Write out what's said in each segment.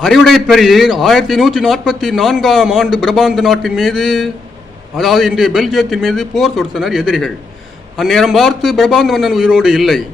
அறிவுடை பெரியர் ஆயிரத்தி நூற்றி நாற்பத்தி நான்காம் ஆண்டு பிரபாந்த நாட்டின் மீது அதாவது இன்றைய பெல்ஜியத்தின் மீது போர் தொடுத்தனர் எதிரிகள். அந்நேரம் பார்த்து பிரபாந்த் மன்னன் உயிரோடு இல்லை.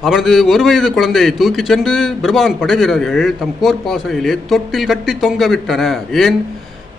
அவனது ஒரு வயது குழந்தையை தூக்கிச் சென்று பிரபாந்த் படைவீரர்கள் தம் போர் பாசறையிலே தொட்டில் கட்டி தொங்க விட்டனர். ஏன்?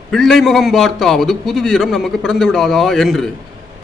பிள்ளை முகம் பார்த்தாவது புது வீரம் நமக்கு பிறந்து விடாதா என்று.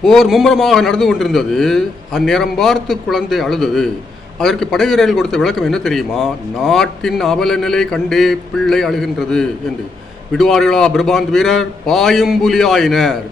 போர் மும்முரமாக நடந்து கொண்டிருந்தது. அந்நேரம் பார்த்து குழந்தை அழுதது. அதற்கு படைவீரர்கள் கொடுத்த விளக்கம் என்ன தெரியுமா? நாட்டின் அவல நிலை கண்டே பிள்ளை அழுகின்றது என்று. விடுவார்களா பிரபாந்த் வீரர்? பாயும் புலியாயினர்.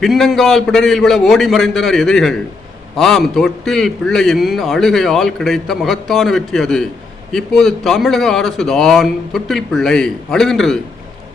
பின்னங்கால் பிடரில் விழ ஓடி மறைந்தனர் எதிரிகள். ஆம் தொட்டில் பிள்ளையின் அழுகையால் கிடைத்த மகத்தான வெற்றி அது. இப்போது தமிழக அரசுதான் தொட்டில் பிள்ளை அழுகின்றது.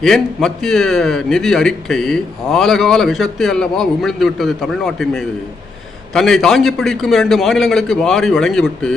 ஏன்? மத்திய நிதி அறிக்கை ஆலகால விஷத்தை அல்லவா உமிழ்ந்து விட்டது தமிழ்நாட்டின் மீது. தன்னை தாங்கி பிடிக்கும் இரண்டு மாநிலங்களுக்கு வாரி வழங்கிவிட்டு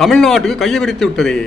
தமிழ்நாட்டுக்கு கையை விரித்து விட்டதே.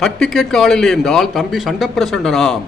தட்டி கேட்க ஆளில்லை என்றால் தம்பி சண்டப்பிரசண்டனாம்.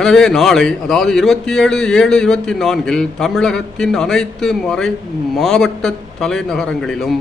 எனவே நாளை அதாவது இருபத்தி ஏழு ஏழு இருபத்தி நான்கில் தமிழகத்தின் அனைத்து மறை மாவட்ட தலைநகரங்களிலும்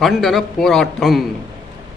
கண்டன போராட்டம்.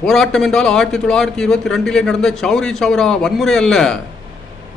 போராட்டம் என்றால் ஆயிரத்தி தொள்ளாயிரத்தி இருபத்தி ரெண்டிலே நடந்த சௌரி சௌரா வன்முறை அல்ல.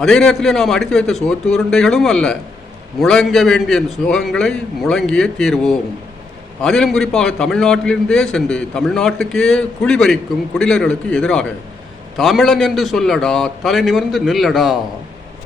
அதே நேரத்திலே நாம் அடித்து வைத்த சோத்து உருண்டைகளும் அல்ல. முழங்க வேண்டிய சுலோகங்களை முழங்கியே தீர்வோம். அதிலும் குறிப்பாக தமிழ்நாட்டிலிருந்தே சென்று தமிழ்நாட்டுக்கே குடிபறிக்கும் குடிலர்களுக்கு எதிராக தமிழன் என்று சொல்லடா தலை நிமிர்ந்து நில்லடா.